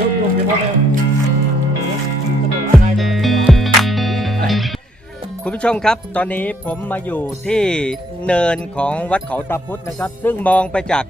ลูกลูกเดี๋ยวพอแม่จะบอกอะไรจะบอกคุณผู้ชมครับ ตอนนี้ผมมาอยู่ที่เนินของวัดเขาตาพุธนะครับ ซึ่งมองไปจาก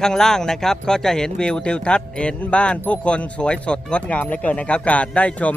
ข้างล่างนะครับ ก็จะเห็นวิวทิวทัศน์เห็นบ้านผู้คนสวยสดงดงามเหลือเกินนะครับกาดได้ชม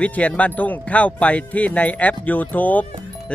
วิเชียนบ้านทุ่งเข้าไปที่ในแอป YouTube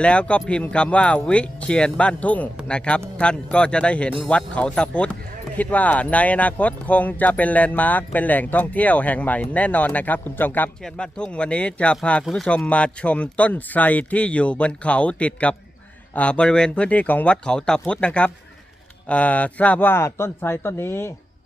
แล้วก็พิมพ์คำว่าวิเชียนบ้านทุ่งนะครับ ท่านก็จะได้เห็นวัดเขาตาพุธ คิดว่าในอนาคตคงจะเป็นแลนด์มาร์คเป็นแหล่งท่องเที่ยวแห่งใหม่แน่นอนนะครับ คุณผู้ชมครับเชียนบ้านทุ่งวันนี้จะพาคุณผู้ชมมาชมต้นไทรที่อยู่บนเขาติดกับบริเวณพื้นที่ของวัดเขาตาพุธนะครับทราบว่าต้นไทรต้นนี้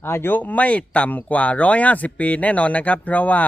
อายุไม่ต่ำกว่า 150 ปีแน่นอนนะครับ เพราะว่า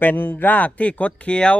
เป็นรากที่คดเคี้ยว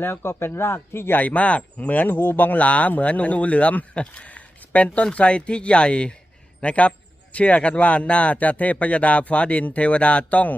แล้วก็เป็นรากที่ใหญ่มาก เหมือนหูบองหลาเหมือนนูเหลือม เป็นต้นไทรที่ใหญ่นะครับ เชื่อกันว่าน่าจะเทพยดาฟ้าดินเทวดาต้อง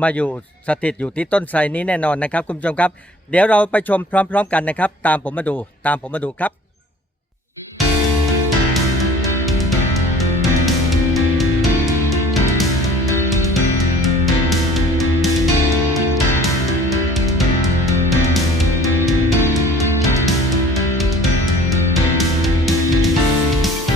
มาอยู่สถิตอยู่ที่ต้นไทรนี้แน่นอนนะครับ คุณผู้ชมครับ เดี๋ยวเราไปชมพร้อม ๆ กันนะครับ ตามผมมาดูตามผมมาดูครับครับ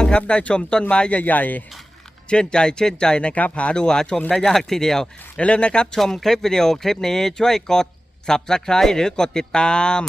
บ้างครับ ได้ชมต้นไม้ใหญ่ๆชื่นใจเชื่นใจนะครับ หาดูหาชมได้ยากทีเดียว อย่าลืมนะครับ ชมคลิปวิดีโอคลิปนี้ช่วยกด subscribe หรือกดติดตาม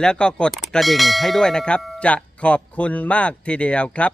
แล้วก็กดกระดิ่งให้ด้วยนะครับ จะขอบคุณมากทีเดียวครับ